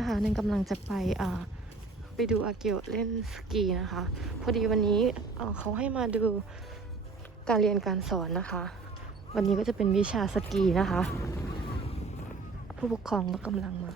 ตอนนี้นะคะนันกำลังจะไปอ่าไปดูอาเกียวเล่นสกีนะคะ พอดีวันนี้เขาให้มาดูการเรียนการสอนนะคะ วันนี้ก็จะเป็นวิชาสกีนะคะ ผู้ปกครองก็กำลังมา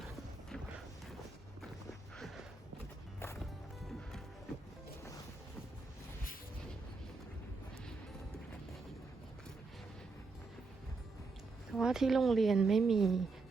เพราะว่าที่โรงเรียนไม่มี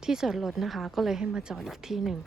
ที่จอดรถนะคะ ก็เลยให้มาจอดอีกที่หนึ่ง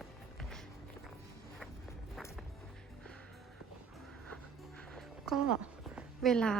เวลา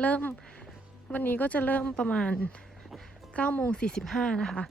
เริ่มวันนี้ก็จะเริ่มประมาณ9โมง45 นะคะ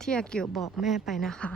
ที่อากียวบอกแม่ไปนะคะ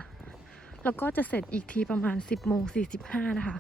แล้วก็จะเสร็จอีกทีประมาณ 10โมง45 นะคะ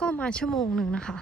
ก็มาชั่วโมงหนึ่งนะคะ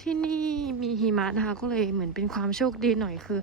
ที่นี่มีหิมะนะคะ ก็เลยเหมือนเป็นความโชคดีหน่อยคือ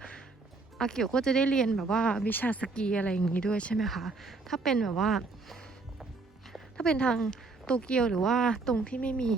อากียวก็จะได้เรียนแบบว่าวิชาสกีอะไรอย่างนี้ด้วยใช่ไหมคะ ถ้าเป็นแบบว่า เป็นทางโตเกียวหรือว่าตรงที่ไม่มี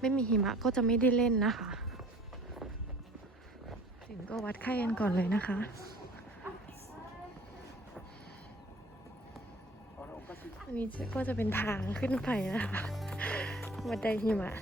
ไม่มีหิมะก็จะไม่ได้เล่นนะคะ ถึงก็วัดไข้กันก่อนเลยนะคะอันนี้ก็จะเป็นทางขึ้นไปนะคะบันไดหิมะ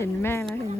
เห็นแม่แล้วเห็นแม่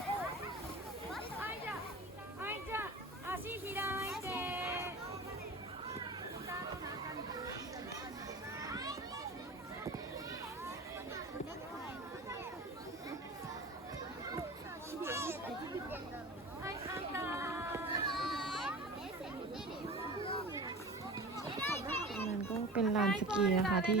เป็นลานสกีนะคะที่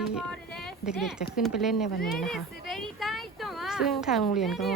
เด็กๆจะขึ้นไปเล่นในวันนี้นะคะ ซึ่งทางโรงเรียนก็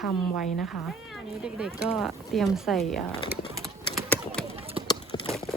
ทำไว้นะคะวันนี้เด็กๆก็เตรียมใส่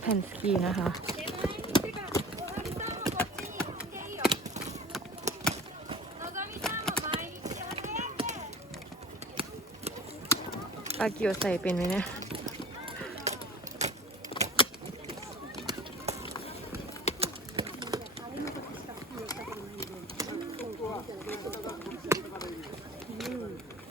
แผ่นสกีนะคะอากิโอใส่เป็นไหมเนี่ย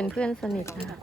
เป็นเพื่อนสนิทนะคะ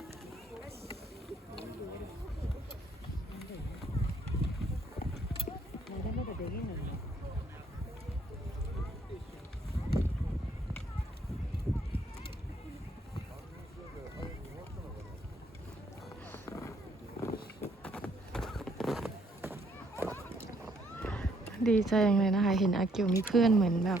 ดีใจจังเลยนะคะ เห็นอาเกียวมีเพื่อนเหมือนแบบ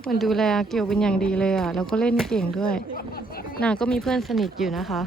เหมันดูแลอาเกียวเป็นอย่างดีเลยอะแล้วก็เล่นเก่งด้วยนางก็มีเพื่อนสนิทอยู่นะคะ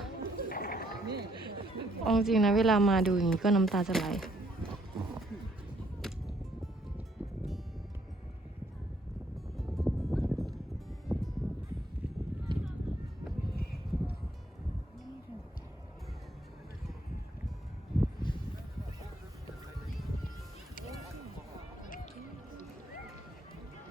เอาจริงนะเวลามาดูอย่างนี้ก็น้ำตาจะไหล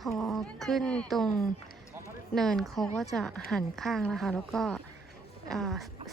พอขึ้นตรงเนินเขาก็จะหันข้างนะคะ แล้วก็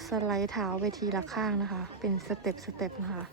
สไลด์เท้าไปทีละข้างนะคะ เป็นสเต็ปสเต็ปนะคะ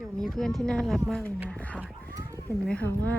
เกี่ยวมีเพื่อนที่น่ารักมากเลยนะคะ เห็นไหมคะว่า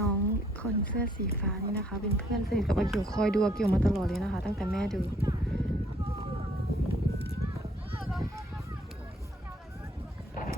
น้องคนเสื้อสีฟ้านี่นะคะ เป็นเพื่อนสนิทกับอาเกี่ยวคอยดูอาเกี่ยวมาตลอดเลยนะคะ ตั้งแต่แม่ดู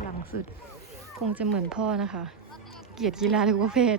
หลังสุดคงจะเหมือนพ่อนะคะ เกียรติกีฬาทุกว่าเพศ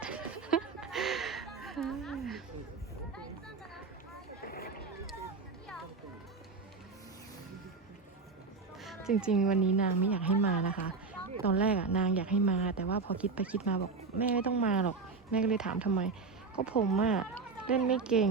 จริง ๆ วันนี้นางไม่อยากให้มานะคะ ตอนแรกอะนางอยากให้มา แต่ว่าพอคิดไปคิดมาบอกแม่ไม่ต้องมาหรอก แม่ก็เลยถามทำไม ก็ผมอะเล่นไม่เก่ง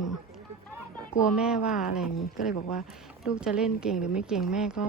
กลัวแม่ว่าอะไรอย่างนี้ก็เลยบอกว่า ลูกจะเล่นเก่งหรือไม่เก่งแม่ก็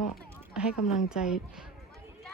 ให้กำลังใจ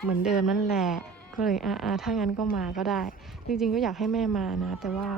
เหมือนเดิมนั่นแหละก็เลยอ่าถ้างั้นก็มาก็ได้ จริง ๆ ก็อยากให้แม่มานะ แต่ว่า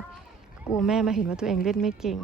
กลัวแม่มาเห็นว่าตัวเองเล่นไม่เก่ง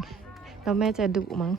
แล้วแม่จะดุมั้ง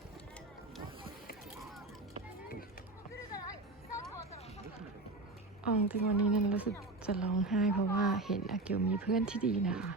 อาจริงวันนี้เนี่ยรู้สึกจะร้องไห้เพราะว่าเห็นอากียวมีเพื่อนที่ดีนะคะ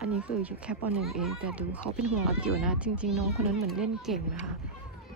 อันนี้คืออยู่แค่ปหนึ่งเอง แต่ดูเขาเป็นห่วงอากียวนะ จริง ๆ น้องคนนั้นเหมือนเล่นเก่งนะคะ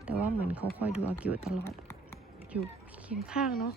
แต่ว่าเหมือนเขาคอยดูอากียวตลอด อยู่เคียงข้างเนาะ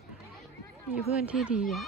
มีเพื่อนที่ดีอะ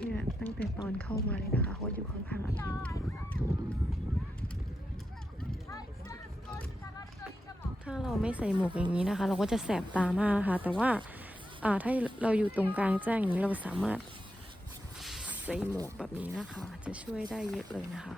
เนี่ยตั้งแต่ตอนเข้ามาเลยนะคะเขาอยู่ข้างๆอากียว ถ้าเราไม่ใส่หมวกอย่างนี้นะคะ เราก็จะแสบตามากนะคะ แต่ว่าอ่าถ้าเราอยู่ตรงกลางแจ้งอย่างนี้เราสามารถใส่หมวกแบบนี้นะคะ จะช่วยได้เยอะเลยนะคะ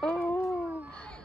โอ้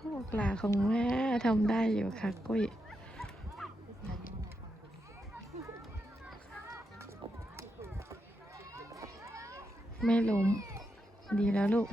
หมวกหลาของแม่ทำได้อยู่ค่ะกุ้ย ไม่ล้ม ดีแล้วลูก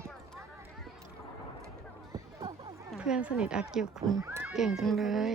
เพื่อนสนิทอากียวคุงเก่งจังเลย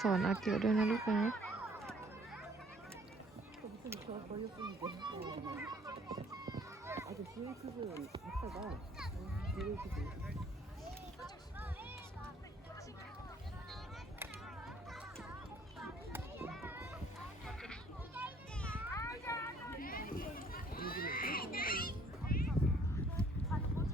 สอนอากียวด้วยนะลูกนะ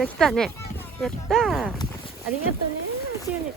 できたね。やったー。ありがとうね、しゅうね。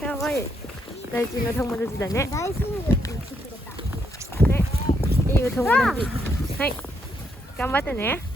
かわいい。大事な友達だね。大親友って言ってくれた。ね。い友達。はい。頑張ってね。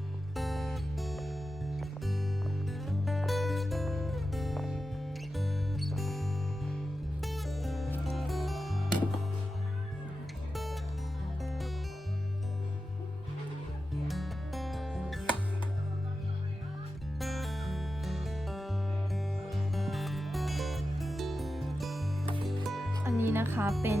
เป็น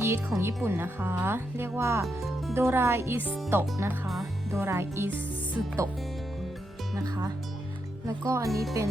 ยีสต์ของญี่ปุ่นนะคะ เรียกว่าโดราอิสโตะนะคะโดราอิสโตะนะคะ แล้วก็อันนี้เป็น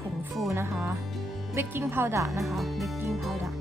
ผงฟูนะคะเบกกิ้งพาวดาร์นะคะเบกกิ้งพาวดาร์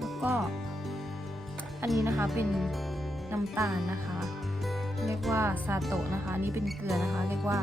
แล้วก็อันนี้นะคะเป็นน้ำตาลนะคะ เรียกว่าซาโตะนะคะนี่เป็นเกลือนะคะ เรียกว่า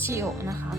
ชิโอะนะคะ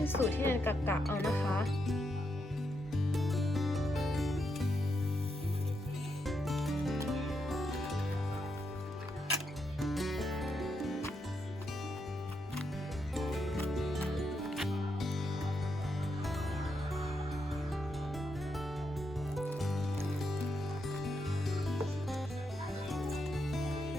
เป็นสูตรที่เนนกะกะเอานะคะ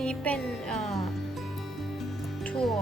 นี้เป็นถั่ว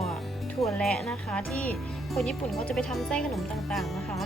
ถั่วแระนะคะ ที่คนญี่ปุ่นเขาจะไปทำไส้ขนมต่างๆนะคะ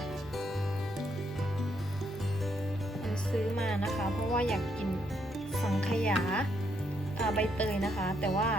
มันซื้อมานะคะ เพราะว่าอยากกินสังขยาใบเตยนะคะ แต่ว่า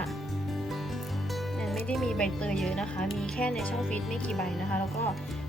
มันไม่ได้มีใบเตยเยอะนะคะ มีแค่ในช่องฟิตไม่กี่ใบนะคะ แล้วก็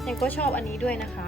ยังก็ชอบอันนี้ด้วยนะคะ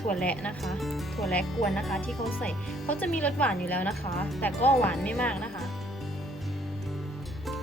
ถั่วแระนะคะ ถั่วแระกวนนะคะ ที่เขาใส่เขาจะมีรสหวานอยู่แล้วนะคะ แต่ก็หวานไม่มากนะคะ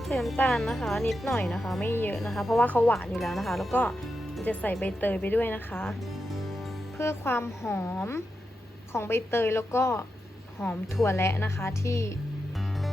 ใส่น้ำตาลนะคะ นิดหน่อยนะคะ ไม่เยอะนะคะ เพราะว่าเขาหวานอยู่แล้วนะคะ แล้วก็จะใส่ใบเตยไปด้วยนะคะ เพื่อความหอมของใบเตยแล้วก็หอมถั่วแระนะคะที่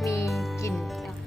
มีกลิ่นแล้ว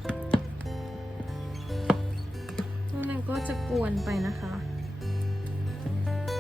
มันก็จะกวนไปนะคะ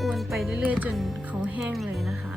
กวนไปเรื่อยๆ จนเขาแห้งเลยนะคะ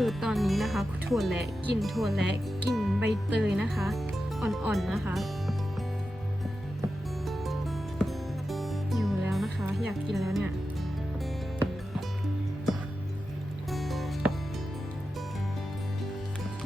คือตอนนี้นะคะถั่วและกลิ่นถั่วและกลิ่นใบเตยนะคะ อ่อนๆนะคะ อยู่แล้วนะคะ อยากกินแล้วเนี่ย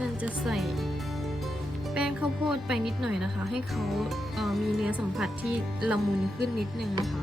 นันจะใส่แป้งข้าวโพดไปนิดหน่อยนะคะ ให้เขาเมีเนื้อสัมผัสที่ละมุนขึ้นนิดนึงนะคะ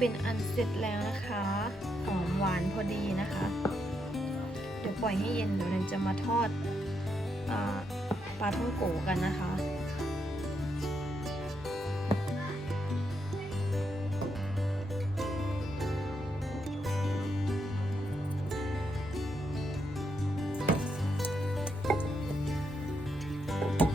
เป็นอันเสร็จแล้วนะคะหอมหวานพอดีนะคะ เดี๋ยวปล่อยให้เย็นเดี๋ยวเราจะมาทอดอปลาท่องโกกันนะคะ